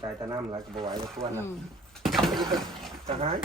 ใจตะน้ำหลายก็บ่ไหวก็ควรอืนะมจะหาย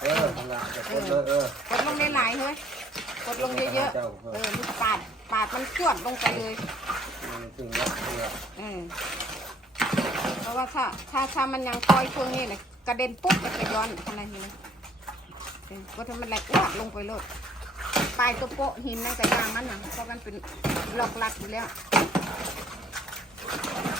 เออทำงานจะกดเลยเออกดลงหลายๆเฮ้ยกดลงเยอะเจ้าๆเออลูกปาด ปาดมันขวดลงไปเลย ถึงแล้วถึงแล้วเออ เพราะว่าถ้า ถ้าถ้ามันยังปล่อยช่วงนี้เลยกระเด็นปุ๊บมันจะย้อนอะไรนี่เลยเออก็ทำมันแหลกอ้วกลงไปเลยปลายตัวโปะหินนั่นกระยางมันนะเพราะมันเป็นหลอกหลักอยู่แล้ว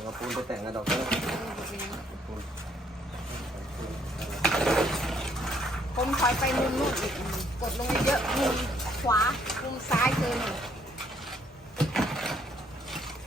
แต่ว่าปูนไปแต่งกระดอกเด้อปูนผมถอยไปมุมนู้นอีกกดลงเยอะมุมขวามุมซ้ายเกินเลย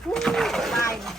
ฮู้ตายเลย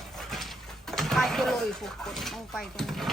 ตายจะเลยผูกกดลงไปตรงนี้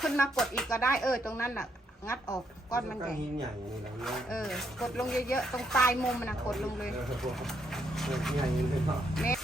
ขึ้นมากดอีกก็ได้เออ ตรงนั้นน่ะ งัดออกก้อนมันใหญ่ใหญ่นี่แหละเออ กดลงเยอะๆตรงปลายมุมมันนะกดลงเลยเออพวกเออใหญ่เลยเนาะ เมตร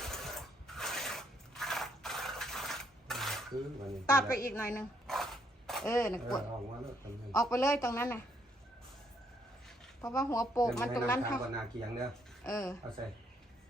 คือวันนี้ตัดไปอีกหน่อยหนึง เออนะเอกอดออกมาแล้วทำให้ออกไปเลยตรงนั้นน่ะ เพราะว่าหัวโปกมันตรงนั้นเขาเขาบนนาเกียงเด้อเออ เอาใส่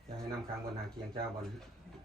จะให้นำค้างบนนาเกียงเจ้าบน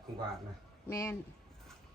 คุงกวาดนะแมน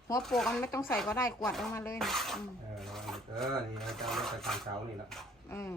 หัวโปกมันไม่ต้องใส่ก็ได้กวาดลงมาเลยนะอืมเออระวังเออนี่เราจะเอาไปทางเสานี่แหละเออ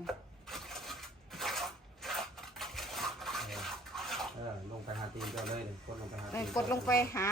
เออลงไปหาตีนเจ้าเลยเลยกดลงไปหาเอตีอนกดลงไปหา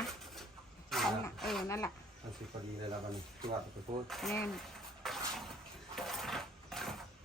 ของน่ะเออนั่นแหละ มันสิพอดีเลยแล้ววันนี้ตัวไปพูดแมน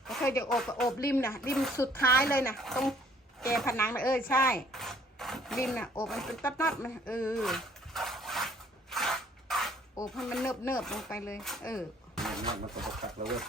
ก็เคยจะโอบก็โอบริมนะริมสุดท้ายเลยนะตรงแกผนังนะเออใช่ ริมนะโอบมันเป็นตัดนัดๆมันเออโอบให้มันเนิบเนิบๆลงไปเลย เออเนี่ยมันก็ตกตักแล้วเว้ย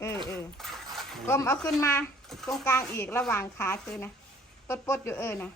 เออเออก้มเอาขึ้นมา ตรงกลางอีกระหว่างขาคือนะปดปดๆอยู่เออนะ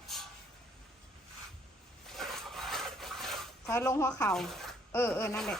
ถอยลงหัวเข่า เออเออนั่นแหละ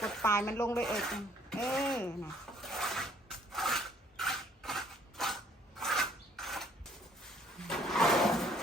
กดปลายมันลงเลยเออ เออนะ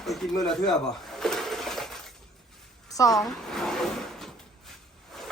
ไปกินมื้อละเทื่อป่ะสอง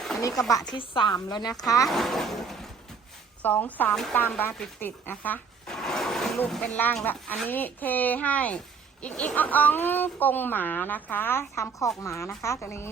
อันนี้กระบะที่สามแล้วนะคะสองสามตามบาติดติดๆนะคะเป็นรูปเป็นร่างแล้ว อันนี้เทให้ อีกอีกอ่องอ่องกงหมานะคะทำคอกหมานะคะตัวนี้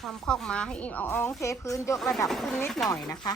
ทำคอกหมาให้อีกอ่องอ่องเทพื้นยกระดับขึ้นนิดหน่อยนะคะ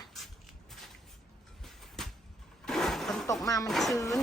ฝนตกมามันชื้น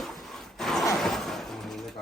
นี่เลย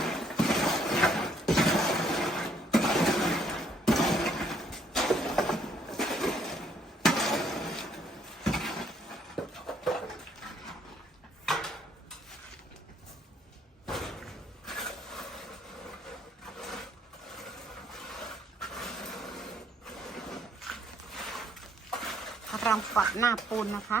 ก่อนเออรำฝัดหน้าปูนนะคะ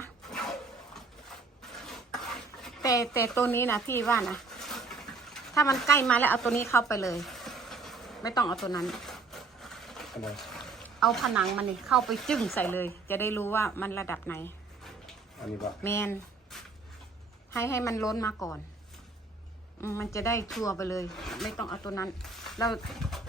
แต่แต่ตัวนี้นะพี่ว่านะ ถ้ามันใกล้มาแล้วเอาตัวนี้เข้าไปเลย ไม่ต้องเอาตัวนั้นอันไหนเอาผนังมันนี่เข้าไปจึ้งใส่เลย จะได้รู้ว่ามันระดับไหนอันนี้ป่ะแมนให้ให้มันล้นมาก่อนอืมมันจะได้ชัวร์ไปเลย ไม่ต้องเอาตัวนั้น เรา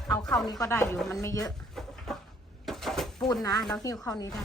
เอาเข้านี้ก็ได้อยู่ มันไม่เยอะ ปูนนะ เราหิ้วเข้านี้ได้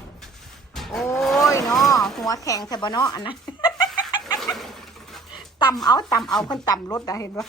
โอ้ยเนาะหัวแข็งแต่บ่เนาะอันนั้นต่ำเอาต่ำเอาคนต่ำรถนะเห็นปะ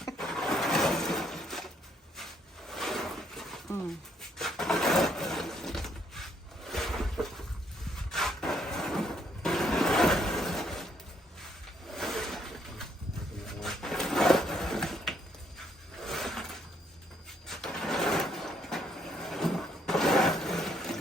อืม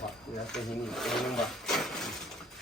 ป่ะเหลือตัวหินอีกตัวนึงป่ะ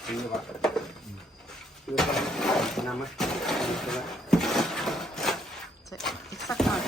นี่ป่ะคือน้ำไหม เท อีกสักหน่อย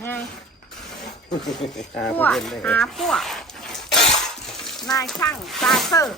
ไง อ่า พปวระกเด็นเลยหาพวกนายช่างซาเซอร์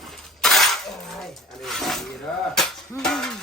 อันนี้ดีเด้อ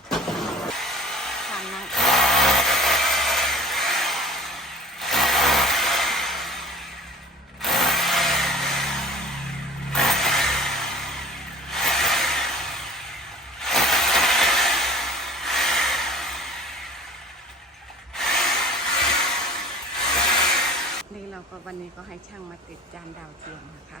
ก็วันนี้ก็ให้ช่างมาติดจานดาวเทียมนะคะ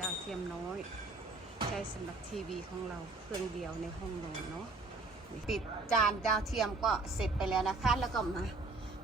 ดาวเทียมน้อย ใช้สำหรับทีวีของเราเครื่องเดียวในห้องนอนเนาะปิดจานดาวเทียมก็เสร็จไปแล้วนะคะ แล้วก็มา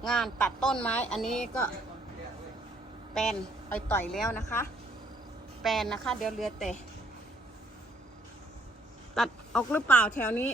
งานตัดต้นไม้อันนี้ก็แปลนไปต่อยแล้วนะคะ แปลนนะคะ เดี๋ยวเรือแต่ตัดออกหรือเปล่าแถวนี้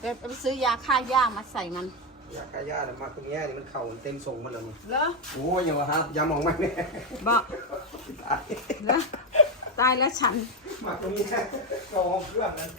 เดี๋ยวไปซื้อยาฆ่าหญ้ามาใส่มัน ยากขายาแต่มาตรงเนี้ยนี่มันเข่าเต็มทรงมันแล้วนี่เหรอโอ้ยอย่ามาครับอย่ามองมันเนี่ยบอกตายเหรอตายแล้วฉัน มาตรงนี้กองเครื่องนั้น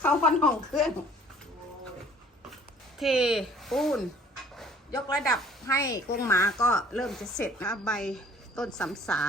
เข้าพันห้องเครื่อง เทปูน ยกระดับให้กรงหมาก็เริ่มจะเสร็จนะใบต้นสำสา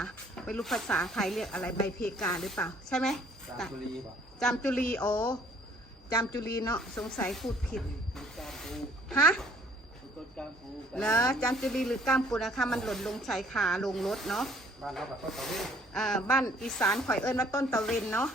ไม่รู้ภาษาไทยเรียกอะไรใบเพกาหรือเปล่า ใช่ไหมจามจุลีป่ะจามจุลีโอ จามจุลีเนาะสงสัยพูดผิดฮะเหรอจามจุลีหรือก้ามปูนะคะ มันหล่นลงชายคาลงรถเนาะบ้านเราแบบต้นตะวันอ่าบ้านอีสานข่อยเอิ้นว่าต้นตะเวนเนาะ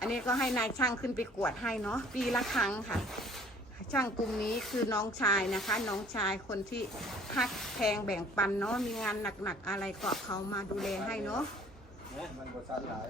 อันนี้ก็ให้นายช่างขึ้นไปกวดให้เนาะปีละครั้งค่ะ ช่างกลุ่มนี้คือน้องชายนะคะ น้องชายคนที่ฮักแพงแบ่งปันเนาะมีงานหนักๆอะไรก็เขามาดูแลให้เนาะมันบริษัทหลาย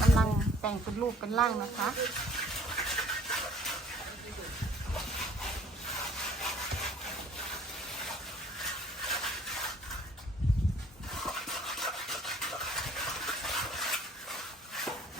กำลังแต่งเป็นรูปเป็นร่างนะคะ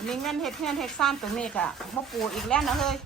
อันนี้เงินเห็ดเพื่อนเห็ดซ่านตัวเมกอะมาปลูกอีกแล้วนะเฮ้ย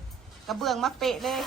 กระเบื้องมาเปะเลย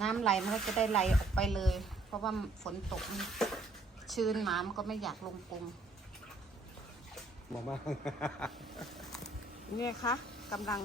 น้ำไหลมันก็จะได้ไหลออกไปเลย เพราะว่าฝนตกมันชื้นหมามันก็ไม่อยากลงกรงมองมาเนี่ยคะกำลัง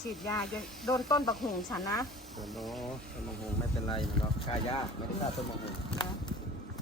ฉีดยาจะโดนต้นบักหุงฉันนะส่ วนโน้ต้นมะฮงไม่เป็นไรเนาะขายาไม่ได้ฆ่าต้นมะฮงนะ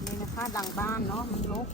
นี่นะคะดังบ้านเนาะมันรก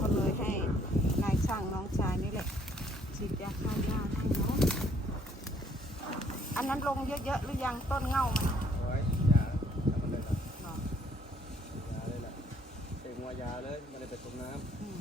ก็เลยให้นายช่างน้องชายนี่แหละฉีดยาฆ่าหญ้าให้เนาะอันนั้นลงเยอะๆหรือยังต้นเง่ามันโอ้ยยาทำมันเลยนะเนาะยาเลยล่ะเต็มหัวยาเลยไม่ได้ไปต้มน้อืม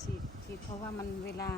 ฉีดฉีดเพราะว่ามันเวลา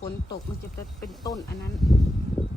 ฝนตกมันจะเป็นต้นอันนั้น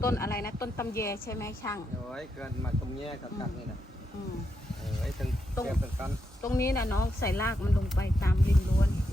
ต้นอะไรนะ ต้นตำแยใช่ไหมช่างำโอ้ยเกินหมักต้มแย่กับกันนี่นะอืมเออไอ้ถึงตรงแก้มถึงกันตรงนี้นะน้องใส่รากมันลงไปตามริมรั้วนี่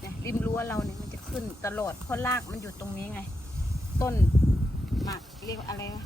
เนี่ยริมรั้วเราเนี่ยมันจะขึ้นตลอดเพราะรากมันอยู่ตรงนี้ไง ต้นหมากเรียกว่าอะไรนะ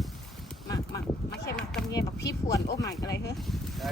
หมากหมากไม่ใช่หมากตำเงียหมากพี่พวนโอ้หมากอะไรเฮ้ยไหน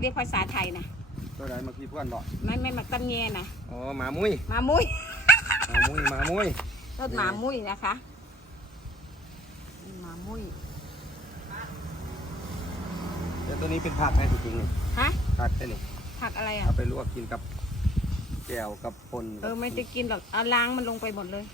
เรียกภาษาไทยนะตัวไหนเมื่อกี้เพื่อนบอกไม่ไม่หมากตำเงียนะอ๋อหมามุ้ยหมามุ้ยห มามุ้ยหมามุ้ยต้นหมามุ้ยนะคะหมามุ้ยเดี๋ยวตัวนี้เป็นผักนะจริงๆนี่ฮะผักแค่นี้ผักอะไรอะเอาไปลวกกินกับแก้วกับปนเออไม่ได้กินหรอกเอาล้างมันลงไปหมดเลย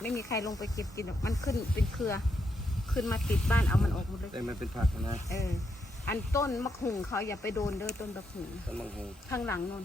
ไม่มีใครลงไปเก็บกินหรอกมันขึ้นเป็นเครือ ขึ้นมาติดบ้านเอามันออกหมดเลยแต่มันเป็นผักนะเออ อันต้นมะขุงเขาอย่าไปโดนเด้อต้นมะขุงต้นมังคุดข้างหลังนน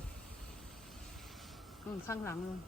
อืมข้างหลังนน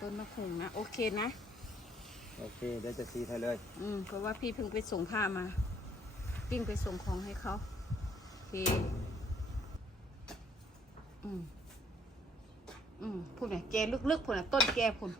ต้นมะขุงนะ โอเคนะ โอเคเดี๋ยวจะซีให้เลย อืมเพราะว่าพี่เพิ่งไปส่งผ้ามาปิ้งไปส่งของให้เขาโอเค อืม อืมพูดหน่อยแกลึกๆพูดหน่อยต้นแกพูด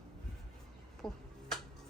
พูด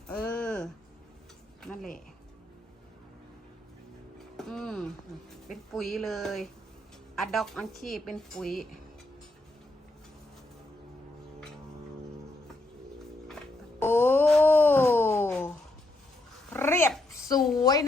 เออ นั่นแหละ อืม เป็นปุ๋ยเลยอะดอกอังคีเป็นปุ๋ย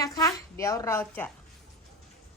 นะคะ เดี๋ยวเราจะ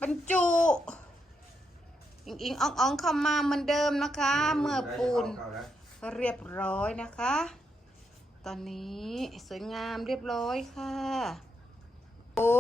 บรรจุอิงอิงอ่องอ่องเข้ามาเหมือนเดิมนะคะ เมื่อปูนเรียบร้อยนะคะ ตอนนี้สวยงามเรียบร้อยค่ะ โอ้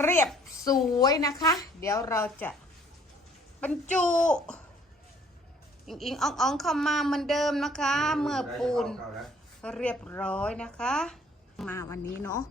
เรียบสวยนะคะ เดี๋ยวเราจะบรรจุอิงอิงอ่องอ่องเข้ามาเหมือนเดิมนะคะ เมื่อปูนเรียบร้อยนะคะ มาวันนี้เนาะ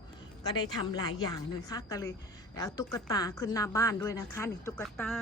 ก็ได้ทำหลายอย่างเลยค่ะก็เลยแล้วตุ๊กตาขึ้นหน้าบ้านด้วยนะคะนี่ตุ๊กตา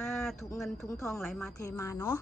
ถุงเงินถุงทองไหลมาเทมาเนาะ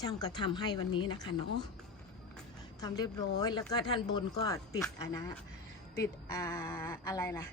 ช่างก็ทำให้วันนี้นะคะเนาะทำเรียบร้อยแล้วก็ท่านบนก็ติดอะนะติดอ่าอะไรล่ะ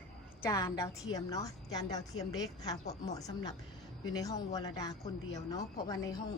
จานดาวเทียมเนาะจานดาวเทียมเล็กค่ะเหมาะสำหรับอยู่ในห้องวรดาคนเดียวเนาะเพราะว่าในห้อง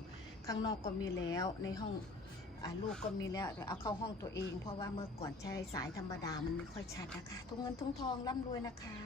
ข้างนอกก็มีแล้วในห้อง ลูกก็มีแล้วเดี๋ยวเอาเข้าห้องตัวเอง เพราะว่าเมื่อก่อนใช้สายธรรมดามันไม่ค่อยชัดนะคะทุกเงินทุกทองร่ำรวยนะคะ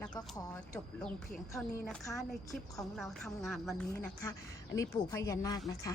แล้วก็ขอจบลงเพียงเท่านี้นะคะ ในคลิปของเราทำงานวันนี้นะคะ อันนี้ปู่พญานาคนะคะ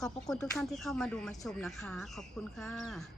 ขอบพระคุณทุกท่านที่เข้ามาดูมาชมนะคะ ขอบคุณค่ะ